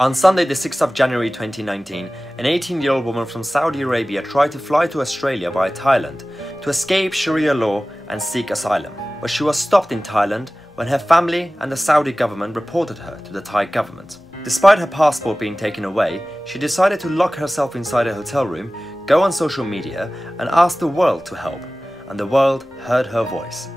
On Sunday, the 6th of January 2019, an 18 year old woman from Saudi Arabia tried to fly to Australia via Thailand to escape Sharia law and seek asylum. But she was stopped in Thailand when her family and the Saudi government reported her to the Thai government. Despite her passport being taken away, she decided to lock herself inside a hotel room, go on social media, and ask the world to help. And the world heard her voice.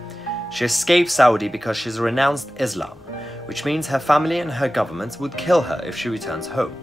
She escaped Saudi because she's renounced Islam, which means her family and her government would kill her if she returns home.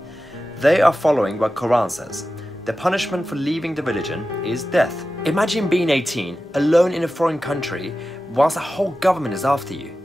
They are following what Quran says. The punishment for leaving the religion is death. Imagine being 18, alone in a foreign country, whilst a whole government is after you.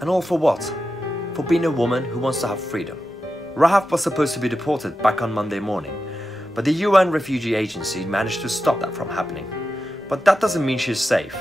And all for what? For being a woman who wants to have freedom. Rahaf was supposed to be deported back on Monday morning, but the UN Refugee Agency managed to stop that from happening. But that doesn't mean she's safe.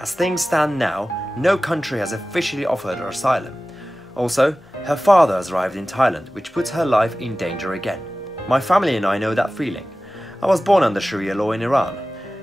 As things stand now, no country has officially offered her asylum. Also, her father has arrived in Thailand, which puts her life in danger again. My family and I know that feeling. I was born under Sharia law in Iran.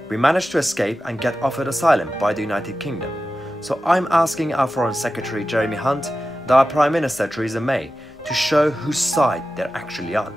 We managed to escape and get offered asylum by the United Kingdom. So I'm asking our Foreign Secretary Jeremy Hunt and our Prime Minister Theresa May to show whose side they're actually on.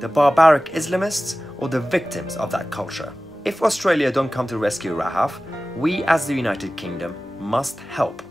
The barbaric Islamists or the victims of that culture. If Australia don't come to rescue Rahaf, we as the United Kingdom must help.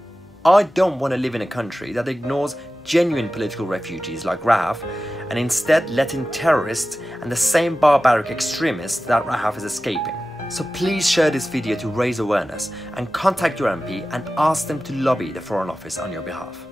I don't want to live in a country that ignores genuine political refugees like Rahaf and instead let in terrorists and the same barbaric extremists that Rahaf is escaping. So please share this video to raise awareness and contact your MP and ask them to lobby the Foreign Office on your behalf.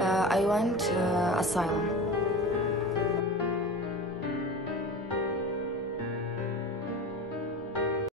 Uh, I want uh, asylum.